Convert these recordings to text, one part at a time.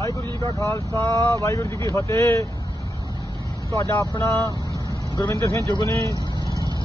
ਵਾਹਿਗੁਰੂ ਜੀ ਕਾ ਖਾਲਸਾ, ਵਾਹਿਗੁਰੂ ਜੀ ਕੀ ਫਤਿਹ। ਤੁਹਾਡਾ ਆਪਣਾ ਗੁਰਵਿੰਦਰ ਸਿੰਘ ਜੁਗਨੀ,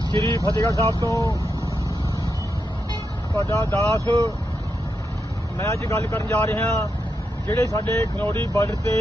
ਸ੍ਰੀ ਫਤਿਹਗੜ੍ਹ ਸਾਹਿਬ ਤੋਂ। ਤੁਹਾਡਾ ਦਾਸ, ਮੈਂ ਅੱਜ ਗੱਲ ਕਰਨ ਜਾ ਰਿਹਾ ਜਿਹੜੇ ਸਾਡੇ ਖਨੌਰੀ ਬਾਰਡਰ ਤੇ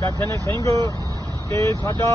ਬੈਠੇ ਨੇ ਸਿੰਘ ਤੇ ਸਾਡਾ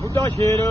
ਬੁੱਢਾ ਸ਼ੇਰ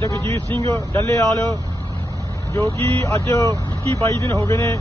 ਜਗਜੀਤ ਸਿੰਘ ਡੱਲੇਵਾਲ, ਜੋ ਕਿ ਅੱਜ 21 22 ਦਿਨ ਹੋ ਗਏ ਨੇ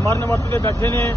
ਮਰਨ ਵਰਤ ਤੇ ਬੈਠੇ ਨੇ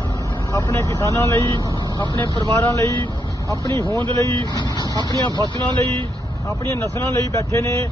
ਆਪਣੇ ਕਿਸਾਨਾਂ ਲਈ। ਆਪਣੇ ਪਰਿਵਾਰਾਂ ਲਈ, ਆਪਣੀ ਹੋਂਦ ਲਈ, ਆਪਣੀਆਂ ਫਸਲਾਂ ਲਈ, ਆਪਣੀਆਂ ਨਸਲਾਂ ਲਈ ਬੈਠੇ ਨੇ।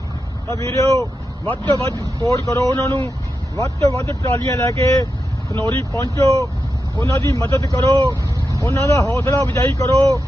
ਤਾਂ ਵੀਰੋ, ਵੱਧ ਤੋਂ ਵੱਧ ਸਪੋਰਟ ਕਰੋ ਉਹਨਾਂ ਨੂੰ। ਵੱਧ ਤੋਂ ਵੱਧ ਟਰਾਲੀਆਂ ਲੈ ਕੇ ਖਨੌਰੀ ਪਹੁੰਚੋ। ਉਹਨਾਂ ਦੀ ਮਦਦ ਕਰੋ। ਉਹਨਾਂ ਦਾ ਹੌਸਲਾ ਅਫਜ਼ਾਈ ਕਰੋ।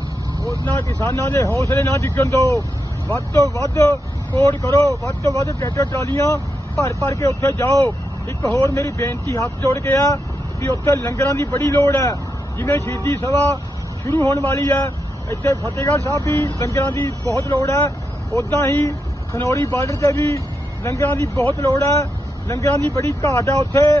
ਉਹਨਾਂ ਕਿਸਾਨਾਂ ਦੇ ਹੌਸਲੇ ਨਾ ਡਿੱਗਣ ਦਿਓ। ਵੱਧ ਤੋਂ ਵੱਧ ਸਪੋਰਟ ਕਰੋ। ਵੱਧ ਤੋਂ ਵੱਧ ਟਰੈਕਟਰ ਟਰਾਲੀਆਂ ਭਰ ਭਰ ਕੇ ਉੱਥੇ ਜਾਓ। ਇੱਕ ਹੋਰ ਮੇਰੀ ਬੇਨਤੀ ਹੱਥ ਜੋੜ ਕੇ ਆ ਕਿ ਉੱਥੇ ਲੰਗਰਾਂ ਦੀ ਬੜੀ ਲੋੜ ਹੈ। ਜਿਵੇਂ ਸ਼ਹੀਦੀ ਸਭਾ ਸ਼ੁਰੂ ਹੋਣ ਵਾਲੀ ਹੈ, ਇੱਥੇ ਫਤਿਹਗੜ੍ਹ ਸਾਹਿਬ ਵੀ ਲੰਗਰਾਂ ਦੀ ਬਹੁਤ ਲੋੜ ਹੈ। ਉਦਾਂ ਹੀ ਖਨੌਰੀ ਬਾਰਡਰ ਤੇ ਵੀ ਲੰਗਰਾਂ ਦੀ ਬਹੁਤ ਲੋੜ ਹੈ। ਲੰਗਰਾਂ ਦੀ ਬੜੀ ਘਾਟ ਹੈ ਉੱਥੇ।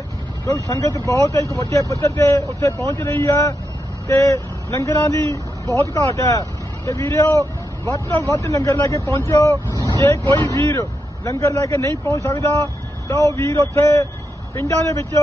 ਕਿਉਂਕਿ ਸੰਗਤ ਬਹੁਤ ਇੱਕ ਵੱਡੇ ਪੱਧਰ ਤੇ ਉੱਥੇ ਪਹੁੰਚ ਰਹੀ ਹੈ ਤੇ ਲੰਗਰਾਂ ਦੀ ਬਹੁਤ ਘਾਟ ਹੈ। ਤੇ ਵੀਰਿਓ ਵੱਧ ਤੋਂ ਵੱਧ ਲੰਗਰ ਲੈ ਕੇ ਪਹੁੰਚੋ। ਜੇ ਕੋਈ ਵੀਰ ਲੰਗਰ ਲੈ ਕੇ ਨਹੀਂ ਪਹੁੰਚ ਸਕਦਾ, ਤਾਂ ਉਹ ਵੀਰ ਉੱਥੇ ਪਿੰਡਾਂ ਦੇ ਵਿੱਚ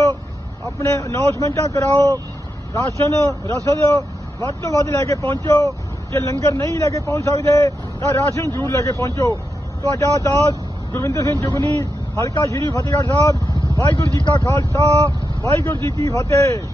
ਆਪਣੇ ਅਨਾਉਂਸਮੈਂਟਾਂ ਕਰਾਓ। ਰਾਸ਼ਨ ਰਸਦ ਵੱਧ ਤੋਂ ਵੱਧ ਲੈ ਕੇ ਪਹੁੰਚੋ। ਜੇ ਲੰਗਰ ਨਹੀਂ ਲੈ ਕੇ ਪਹੁੰਚ ਸਕਦੇ, ਤਾਂ ਰਾਸ਼ਨ ਜ਼ਰੂਰ ਲੈ ਕੇ ਪਹੁੰਚੋ। ਤੁਹਾਡਾ ਦਾਸ ਗੁਰਵਿੰਦਰ ਸਿੰਘ ਜੁਗਨੀ, ਹਲਕਾ ਸ਼੍ਰੀ ਫਤਿਹਗੜ੍ਹ ਸਾਹਿਬ, ਵਾਹਿਗੁਰੂ ਜੀ ਕਾ ਖਾਲਸਾ, ਵਾਹਿਗੁਰੂ ਜੀ ਕੀ ਫਤਿਹ।